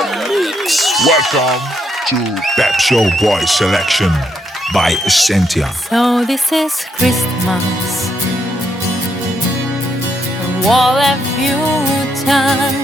Welcome to Pep Show Boy Selection by Essentia. So this is Christmas. What have you done?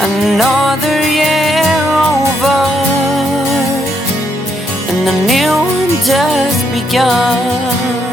Another year over, and a new one just begun.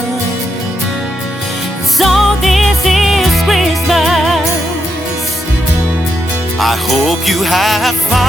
Hope you have fun.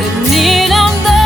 The need of the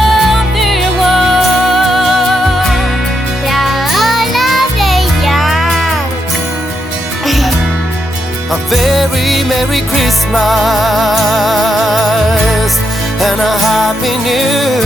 dear one. A very Merry Christmas and a Happy New Year.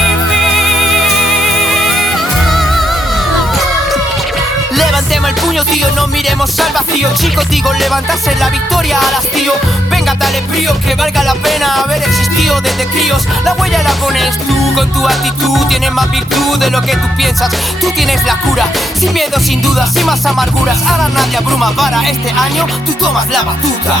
Digo, levantarse la victoria al hastío. Venga, dale brío, que valga la pena haber existido desde críos. La huella la pones tú, con tu actitud Tienes más virtud de lo que tú piensas. Tú tienes la cura, sin miedo, sin dudas, sin más amarguras. Ahora nadie abruma para este año, tú tomas la batuta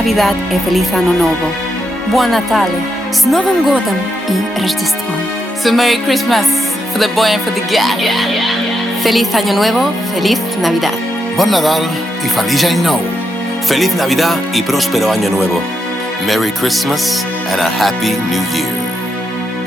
Navidad e Feliz Ano Novo. Buon Natale, з Новим годом і Рождеством. So Merry Christmas for the boy and for the girl. Feliz Año Nuevo, Feliz Navidad. Bon Nadal y Feliz Any Nou. Feliz Navidad y próspero año nuevo. Merry Christmas and a Happy New Year.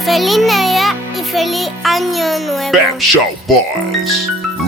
Feliz Navidad y feliz Año Nuevo. Bam Show Boys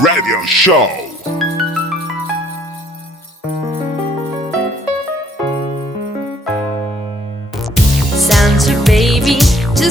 Radio Show.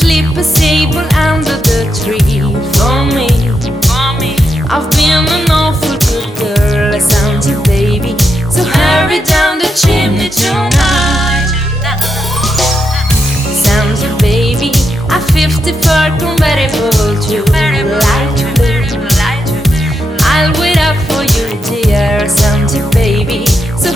Leave a table under the tree for me.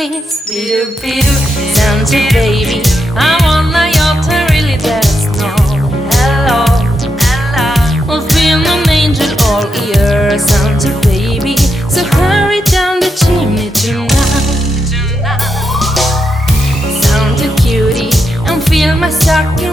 Christmas list. Bidu, bidu, Santa baby, I'm on my yacht, really just know. Hello, hello. I've been an angel all year, Santa baby. So hurry down the chimney tonight. Santa cutie, and fill my stocking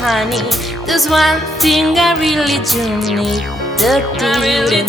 honey, there's one thing I really do need. The do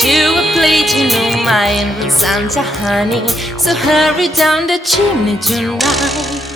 to a platinum mine, Santa honey. So hurry down the chimney tonight.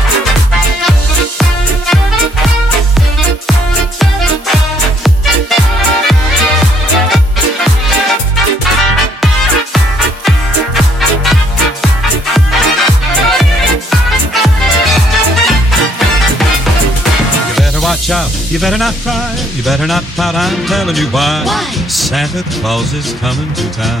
You better. You better not cry. You better not pout. I'm telling you why. Why? Santa Claus is coming to town.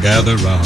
Gather round.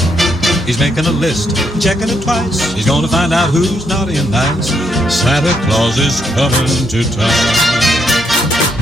He's making a list, checking it twice. He's gonna find out who's naughty and nice. Santa Claus is coming to town.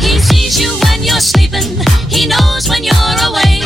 He sees you when you're sleeping. He knows when you're away.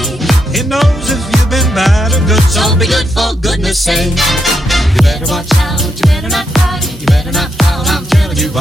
He knows if you've been bad or good, So be good for goodness sake. You better watch out. You better not cry. You better not pout. You.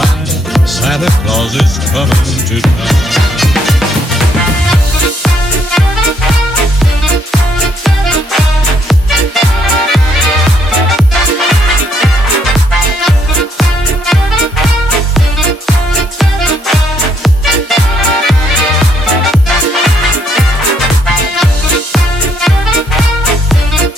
Santa Claus is coming to town.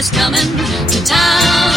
Is coming to town.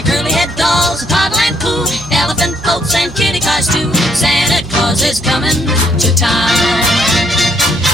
And curly head dolls, a toddle and poo, elephant boats and kitty cars too. Santa Claus is coming to town.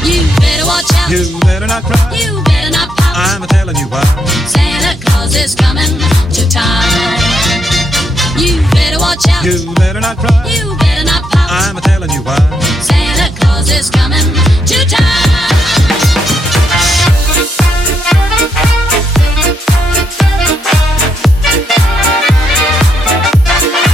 You better watch out. You better not cry. You better not pout. I'm a telling you why. Santa Claus is coming to town. You better watch out. You better not cry. You better not pout. I'm a telling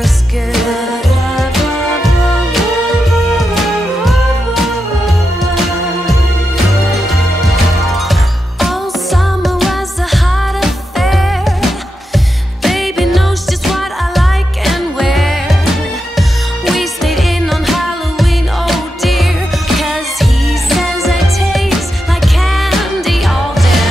Christmas good. All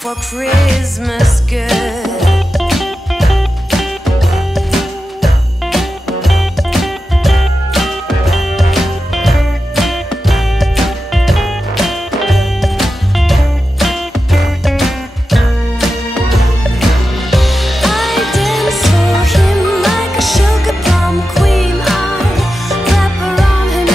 for Christmas good.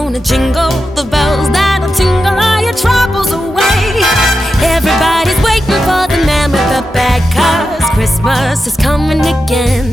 Gonna jingle the bells that'll tingle all your troubles away. Everybody's waiting for the man with the bag, cause Christmas is coming again.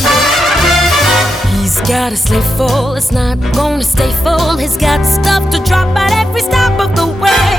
He's got a sleigh full, it's not gonna stay full. He's got stuff to drop at every stop of the way.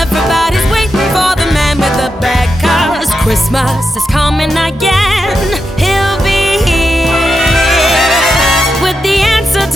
Everybody's waiting for the man with the bag, cause Christmas is coming again.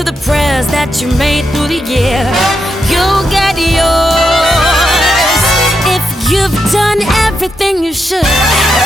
To the prayers that you made through the year. You'll get yours if you've done everything you should.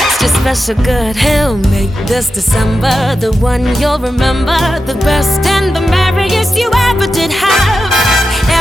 Extra special good. He'll make this December the one you'll remember, the best and the merriest you ever did have.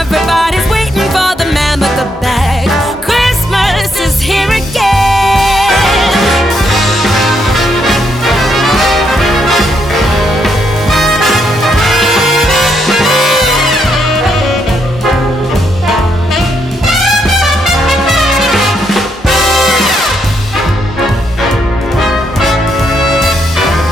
Everybody's waiting for the man with the bag. Christmas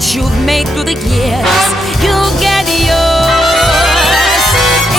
the years, you'll get yours.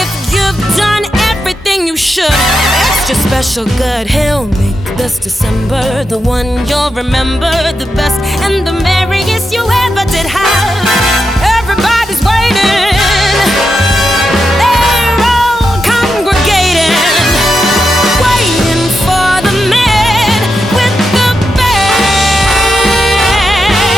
If you've done everything you should, extra special good, he'll make this December the one you'll remember the best and the merriest you ever did have.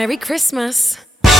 Merry Christmas. Pep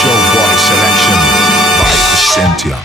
Show Boy selection by Essentia.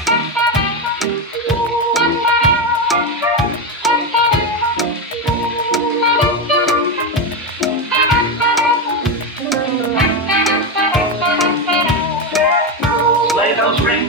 Sleigh bells ring.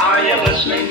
Are you listening?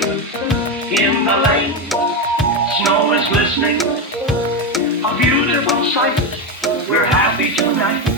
In the lane, snow is glistening. A beautiful sight. We're happy tonight.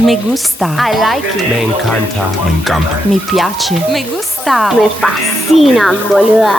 Me gusta. I like Me encanta. Me encanta. Mi piace. Me gusta. Me fascinan, boluda.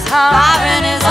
Fire in his heart.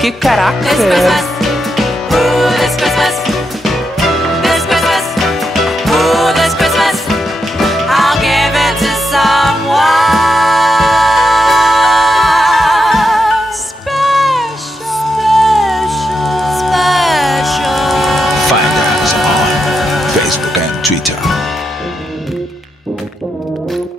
Boys, que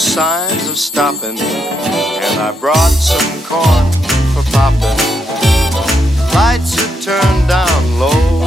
Signs of stopping, and I brought some corn for popping. Lights are turned down low.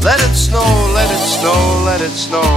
Let it snow, let it snow, let it snow.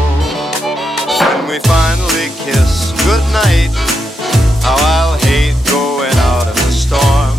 When we finally kiss goodnight, how I'll hate going out in the storm.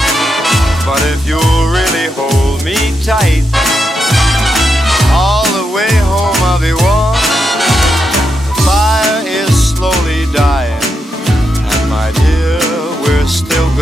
But if you'll really hold me tight,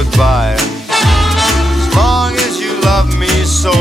goodbye. As long as you love me so,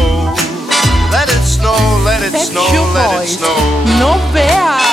let it snow, let it snow, let it snow. No veas.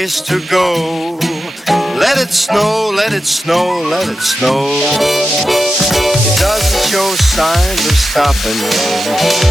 Place to go, let it snow, let it snow, let it snow. It doesn't show signs of stopping,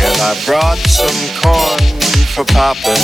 and I brought some corn for popping.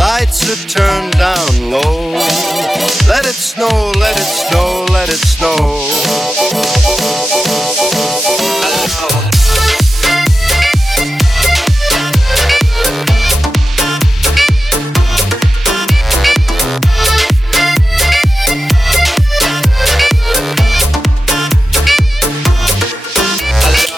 Lights are turned down low. Let it snow, let it snow, let it snow.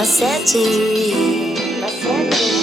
Bassetti. Bassetti.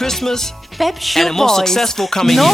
Christmas, and a more successful coming year.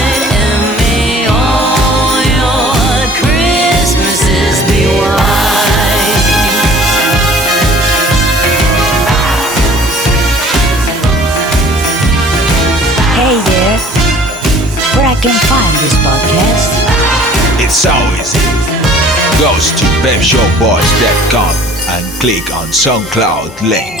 PepsShowBoys.com and click on SoundCloud link.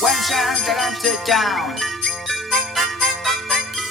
One time that I'm sit down.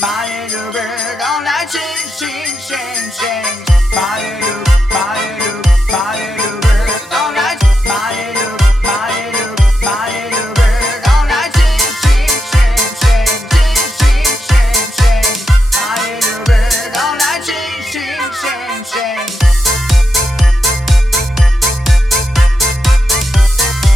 My little bird, all I sing, sing, sing, sing. My little, my little, my little.